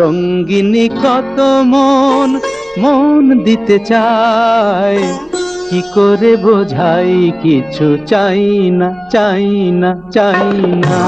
রঙ্গিনী কত মন মন দিতে চায়। কি করে বোঝাই, কিছু চাই না চাই না চাই না।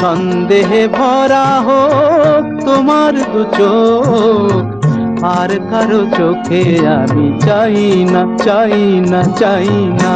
সন্দেহে ভরা হোক তোমার দু চোখ, আর কারও চোখে আমি চাই না চাই না চাই না।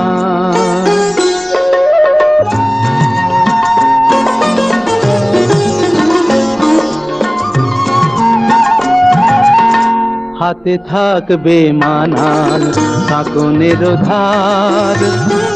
হাতে থাকবে মানান কাকনের ধার।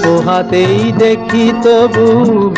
ও হাতেই দেখি তবু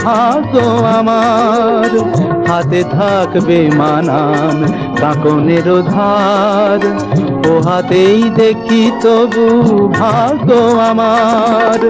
ভাগ্য আমার। হাতে থাকবে মানান কাকনের ধার। ও হাতেই দেখি তবু ভাগ্য আমার।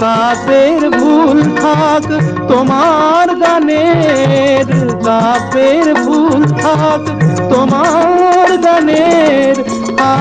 কাপের ভুল থাক তোমার গানের। কাপের ভুল থাক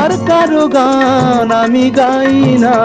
আর কারও গান আমি গাই না।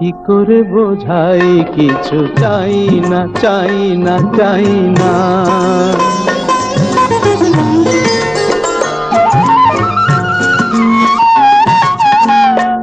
কি করে বোঝাই কিছু চাই না চাই না চাই না।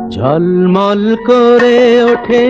ঝলমল করে ওঠে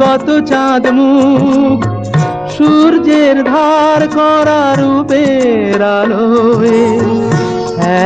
কত চাঁদ মুখ। সূর্যের ধার করা রূপের আলোয়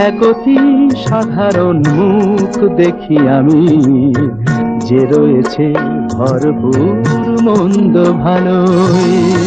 এক অতি সাধারণ মুখ দেখি আমি যে রয়েছে ভরপুর মন্দ ভালোই।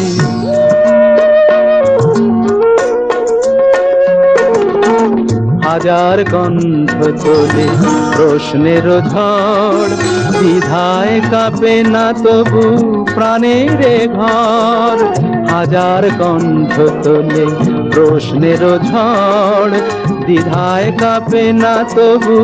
হাজার কণ্ঠ তোলে প্রশ্নের ঝড়। দ্বিধায় কাঁপে না তবু প্রাণের ঘর। হাজার কণ্ঠ তোলে, প্রশ্নের ঝড়। দ্বিধায় কাঁপে না তবু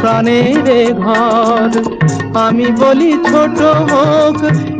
প্রাণের ঘর। আমি বলি, ছোট হোক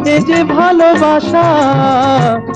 এ যে ভালোবাসা,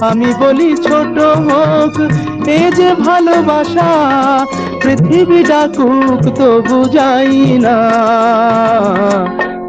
আমি বলি ছোট হোক এ যে ভালোবাসা, পৃথিবী ডাকুক তো বুঝাই না।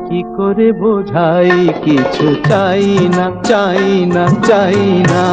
কি করে বোঝাই, কিছু চাই না চাই না চাই না।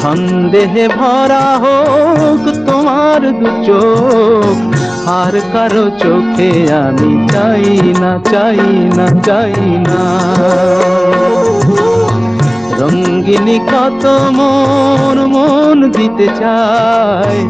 সন্দেহে ভরা হোক তোমার দু চোখ আর কারও চোখে, আমি চাই না চাই না চাই না। রঙ্গিনী কত মন মন দিতে চায়,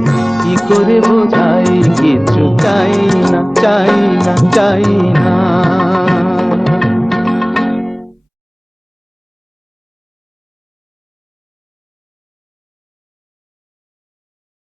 কি করে বোঝাই কিছু চাই না চাই না, চাই